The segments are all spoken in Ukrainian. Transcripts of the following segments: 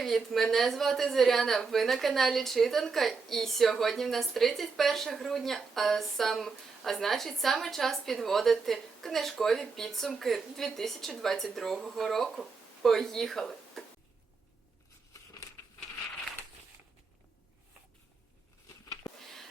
привіт! Мене звати Зоряна. Ви на каналі Читанка, і сьогодні в нас 31 грудня, а сам а значить саме час підводити книжкові підсумки 2022 року. Поїхали!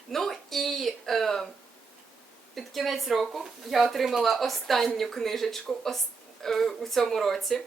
Ну і е, під кінець року я отримала останню книжечку ос- е, у цьому році.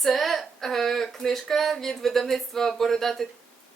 Це е, книжка від видавництва Бородатий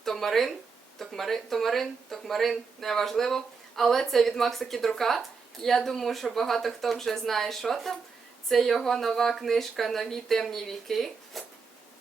Томарин. Токмари, Томарин, Токмарин, неважливо. Але це від Макса Кідрука. Я думаю, що багато хто вже знає, що там. Це його нова книжка Нові темні віки.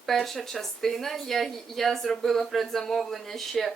Перша частина. Я, я зробила предзамовлення ще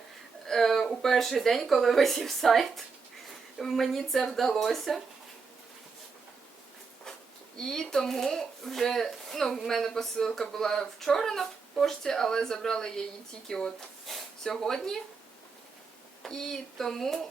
е, у перший день, коли висів сайт. Мені це вдалося. І тому вже, ну, в мене посилка була вчора на пошті, але забрала я її тільки от сьогодні. І тому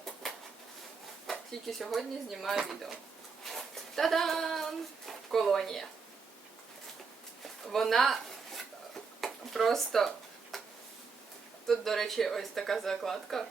тільки сьогодні знімаю відео. Та-дам! Колонія. Вона просто. Тут, до речі, ось така закладка.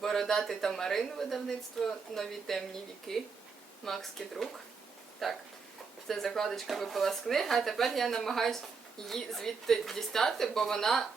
Бородатий тамарин видавництво, нові темні віки. Макс Кідрук. Так, це закладочка випала з книги, а тепер я намагаюсь її звідти дістати, бо вона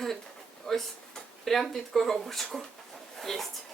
ось прям під коробочку єсть.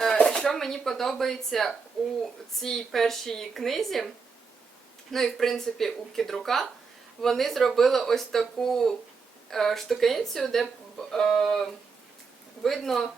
Е, Що мені подобається у цій першій книзі, ну і в принципі у Кідрука, вони зробили ось таку е, штукенцію, де е, видно,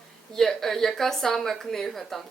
яка саме книга там.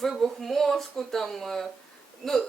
Вибух мозку, там, ну,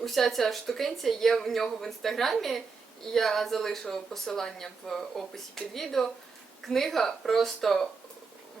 уся ця штукенція є в нього в інстаграмі. Я залишу посилання в описі під відео. Книга просто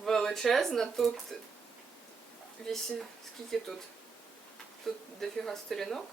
величезна. Тут вісім. Скільки тут? Тут дофіга сторінок.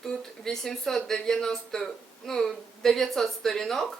Тут 890, ну, 900 сторінок.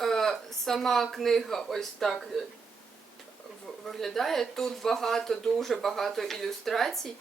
Е, Сама книга ось так виглядає. Тут багато, дуже багато ілюстрацій,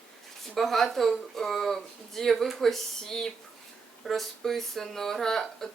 багато е, дієвих осіб розписано.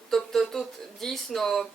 Тобто тут дійсно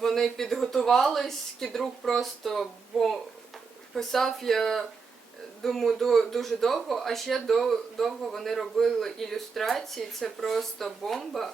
вони підготувались, кідрук просто бо писав я думаю, дуже довго, а ще довго вони робили ілюстрації. Це просто бомба.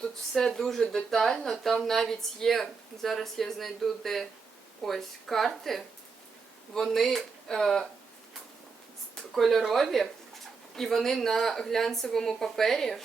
Тут все дуже детально. Там навіть є, зараз я знайду де ось карти. Вони е, кольорові і вони на глянцевому папері.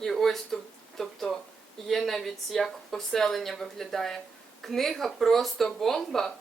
І ось тут, тобто, є навіть як поселення виглядає. Книга просто бомба.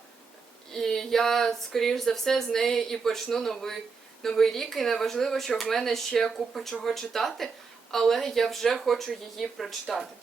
І я, скоріш за все, з неї і почну новий, новий рік. І неважливо, що в мене ще купа чого читати, але я вже хочу її прочитати.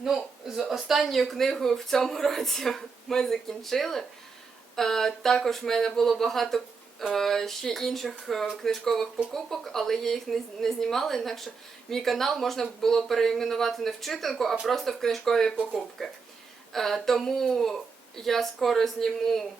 Ну, з останньою книгою в цьому році ми закінчили. Е, також в мене було багато е, ще інших е, книжкових покупок, але я їх не, знімала, інакше мій канал можна було переіменувати не в читанку, а просто в книжкові покупки. Тому я скоро зніму,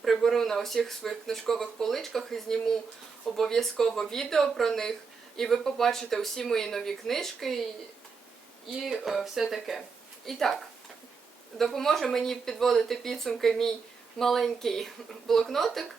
приберу на усіх своїх книжкових поличках і зніму обов'язково відео про них. І ви побачите усі мої нові книжки і, і е, все таке. І так, допоможе мені підводити підсумки мій маленький блокнотик.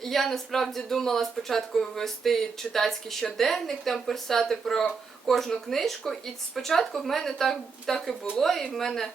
Я насправді думала спочатку вести читацький щоденник, там писати про кожну книжку. І спочатку в мене так, так і було, і в мене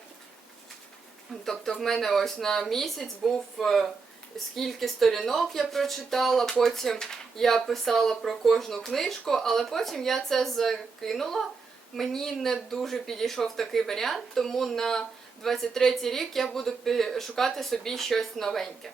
Тобто в мене ось на місяць був е, скільки сторінок я прочитала, потім я писала про кожну книжку, але потім я це закинула. Мені не дуже підійшов такий варіант, тому на 23-й рік я буду шукати собі щось новеньке.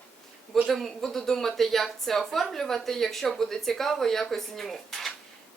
Буду, буду думати, як це оформлювати. Якщо буде цікаво, якось зніму.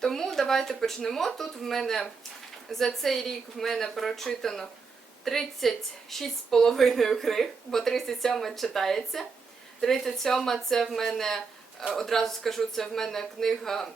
Тому давайте почнемо. Тут в мене за цей рік в мене прочитано 36,5 книг, бо 37 читається. 37 це в мене, е, одразу скажу, це в мене книга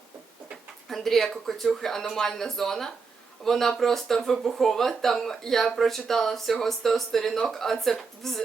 Андрія Кокотюхи Аномальна зона. Вона просто вибухова. Там я прочитала всього 100 сторінок, а це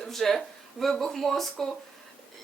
вже вибух мозку.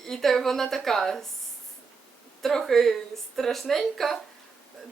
І та вона така трохи страшненька,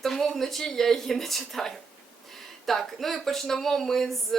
тому вночі я її не читаю. Так, ну і почнемо ми з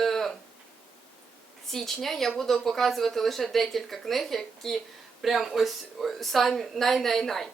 січня. Я буду показувати лише декілька книг, які прям ось самі най-най-най.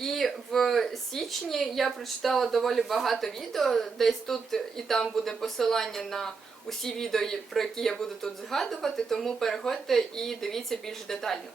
І в січні я прочитала доволі багато відео. Десь тут і там буде посилання на усі відео, про які я буду тут згадувати, тому переходьте і дивіться більш детально.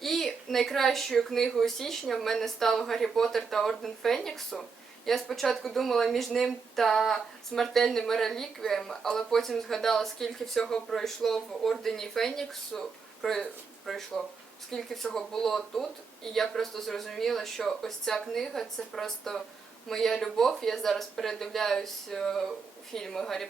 І найкращою книгою січня в мене став Гаррі Поттер та Орден Феніксу. Я спочатку думала між ним та смертельними реліквіями, але потім згадала, скільки всього пройшло в Ордені Феніксу. Про- Пройшло, скільки всього було тут, і я просто зрозуміла, що ось ця книга це просто моя любов. Я зараз передивляюсь е, фільми Гаррі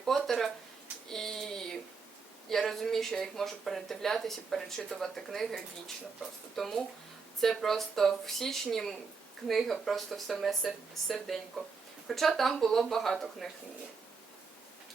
Поттера, і я розумію, що я їх можу передивлятись і перечитувати книги вічно просто. Тому це просто в січні книга просто в саме серденько. Хоча там було багато книг.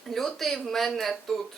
Лютий в мене тут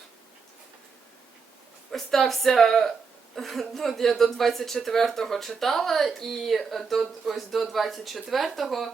остався. Ну, я до 24-го читала, і до ось до 24-го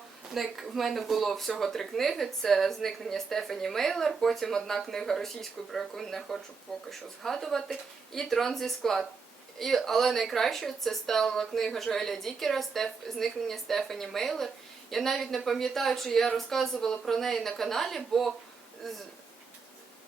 в мене було всього три книги: це зникнення Стефані Мейлер, потім одна книга російською, про яку не хочу поки що згадувати, і Трон зі склад. І, але найкращою це стала книга Жоеля Дікера Стеф... Зникнення Стефані Мейлер. Я навіть не пам'ятаю, чи я розказувала про неї на каналі, бо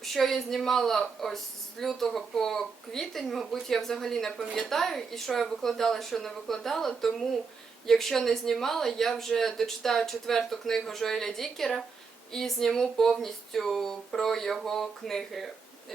що я знімала ось з лютого по квітень, мабуть, я взагалі не пам'ятаю, і що я викладала, що не викладала. Тому, якщо не знімала, я вже дочитаю четверту книгу Жоеля Дікера і зніму повністю про його книги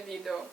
відео.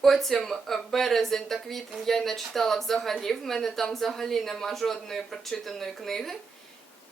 Потім е, березень та квітень я не читала взагалі. В мене там взагалі нема жодної прочитаної книги.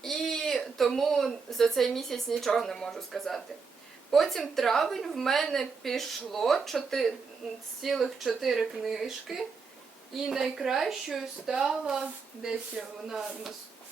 І тому за цей місяць нічого не можу сказати. Потім травень в мене пішло чотири, цілих чотири книжки. І найкращою стала десь вона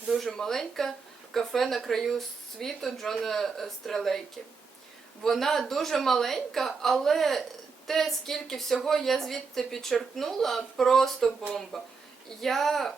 дуже маленька кафе на краю світу Джона Стрелейки. Вона дуже маленька, але те, скільки всього я звідти підчерпнула, просто бомба. Я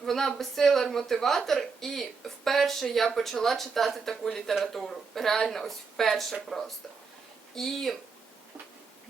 вона бестселер-мотиватор, і вперше я почала читати таку літературу. Реально, ось вперше просто. І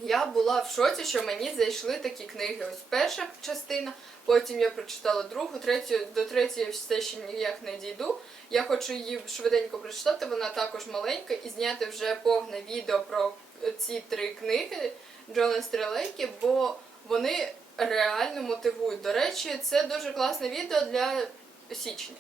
я була в шоці, що мені зайшли такі книги. Ось перша частина, потім я прочитала другу, третю, до третьої я все ще ніяк не дійду. Я хочу її швиденько прочитати, вона також маленька, і зняти вже повне відео про ці три книги Джона Стрелейки, бо вони реально мотивують. До речі, це дуже класне відео для січня.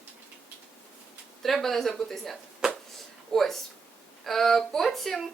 Треба не забути зняти. Ось. Е, потім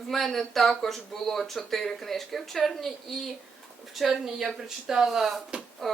в мене також було чотири книжки в червні, і в червні я прочитала е,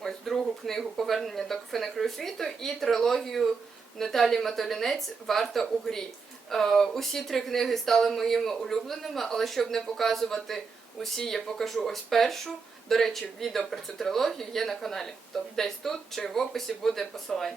ось другу книгу Повернення до кафе краю світу і трилогію Наталії Матолінець Варта у грі. Е, усі три книги стали моїми улюбленими, але щоб не показувати усі, я покажу ось першу. До речі, відео про цю трилогію є на каналі. Тобто десь тут чи в описі буде посилання.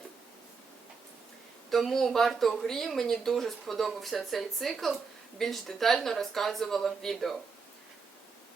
Тому варто у грі мені дуже сподобався цей цикл. Більш детально розказувала в відео.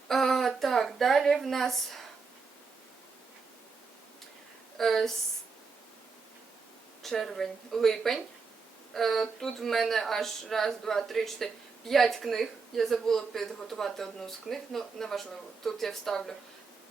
А, так, далі в нас е, червень, липень. Е, тут в мене аж раз, два, три, чотири, п'ять книг. Я забула підготувати одну з книг, ну неважливо. Тут я вставлю.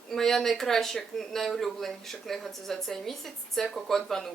Моя найкраща, найулюбленіша книга за цей місяць це Коко 2.0.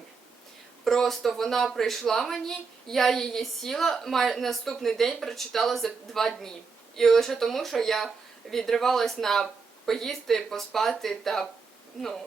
Просто вона прийшла мені, я її сіла, наступний день прочитала за два дні. І лише тому, що я відривалась на поїсти, поспати та ну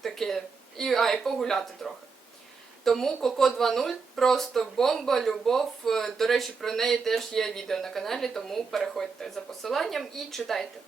таке. І, а, і погуляти трохи. Тому Коко 2.0 просто бомба, любов. До речі, про неї теж є відео на каналі, тому переходьте за посиланням і читайте.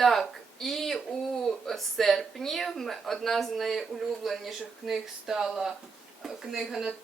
Так, і у серпні одна з найулюбленіших книг стала е, книга е,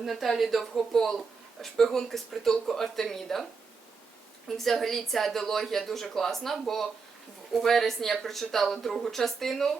Наталі Довгопол Шпигунки з притулку Артеміда. Взагалі ця дилогія дуже класна, бо у вересні я прочитала другу частину.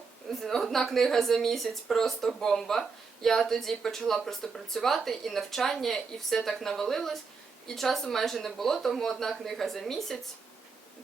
Одна книга за місяць просто бомба. Я тоді почала просто працювати і навчання, і все так навалилось. І часу майже не було, тому одна книга за місяць.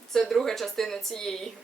Це друга частина цієї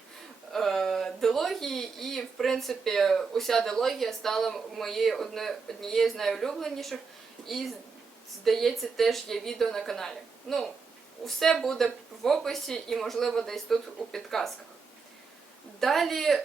е, дилогії, і в принципі уся дилогія стала моєю однією з найулюбленіших, і здається, теж є відео на каналі. Ну, все буде в описі і, можливо, десь тут у підказках. Далі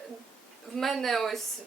в мене ось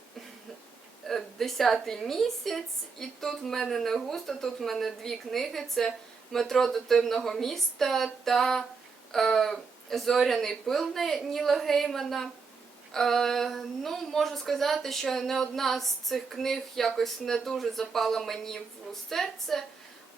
е, 10 місяць, і тут в мене не густо, тут в мене дві книги: це Метро до темного міста та е, Зоряний пил Ніла Геймана. Е, ну, можу сказати, що не одна з цих книг якось не дуже запала мені в серце.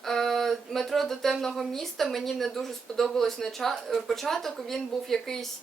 Е, Метро до темного міста мені не дуже сподобалось нача- е, початок. Він був якийсь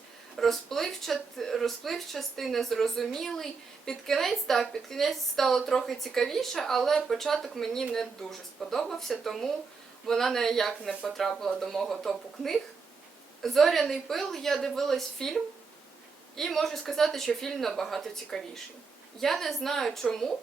розпливчастий, незрозумілий. Під кінець так, під кінець стало трохи цікавіше, але початок мені не дуже сподобався, тому вона ніяк не потрапила до мого топу книг. Зоряний пил я дивилась фільм, і можу сказати, що фільм набагато цікавіший. Я не знаю чому,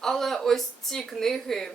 але ось ці книги,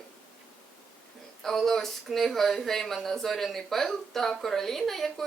але ось книга Геймана Зоряний пил та Короліна, яку,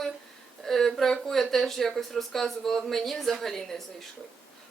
е, про яку я теж якось розказувала, мені взагалі не зайшли.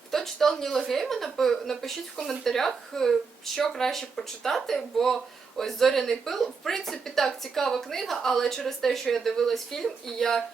Хто читав Ніла Геймана, напишіть в коментарях, е, що краще почитати, бо ось Зоряний пил, в принципі, так, цікава книга, але через те, що я дивилась фільм, і я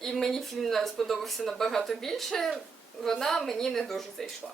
і мені фільм сподобався набагато більше, вона мені не дуже зайшла.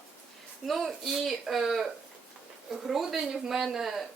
Ну і е, грудень в мене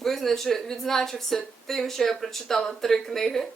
визначив, відзначився тим, що я прочитала три книги,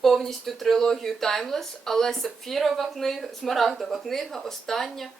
повністю трилогію Timeless, але Сапфірова книга, Смарагдова книга, остання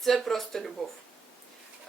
це просто любов.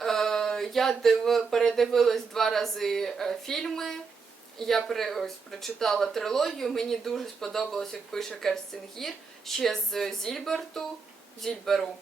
Е, я див, передивилась два рази е, фільми. Я при, ось, прочитала трилогію, мені дуже сподобалось, як пише Керстін Гір, ще з Зільберту, Зільберу.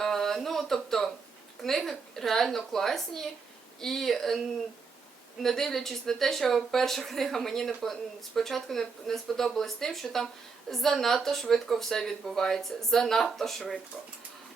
Е, ну, тобто, книги реально класні, і е, не дивлячись на те, що перша книга мені не, по- спочатку не, не сподобалась тим, що там занадто швидко все відбувається. Занадто швидко.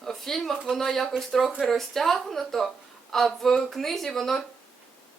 В фільмах воно якось трохи розтягнуто, а в книзі воно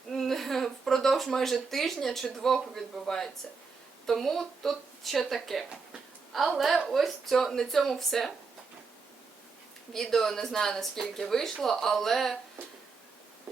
впродовж майже тижня чи двох відбувається. Тому тут ще таке. Але ось цьо, на цьому все. Відео не знаю наскільки вийшло, але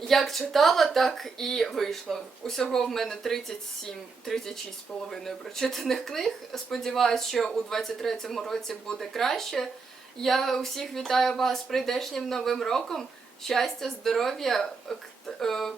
як читала, так і вийшло. Усього в мене 37, 36 з половиною прочитаних книг. Сподіваюсь, що у 23-му році буде краще. Я усіх вітаю вас з прийдешнім новим роком. Щастя, здоров'я,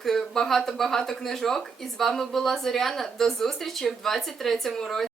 е, багато-багато книжок. І з вами була Зоряна. До зустрічі в 23-му році.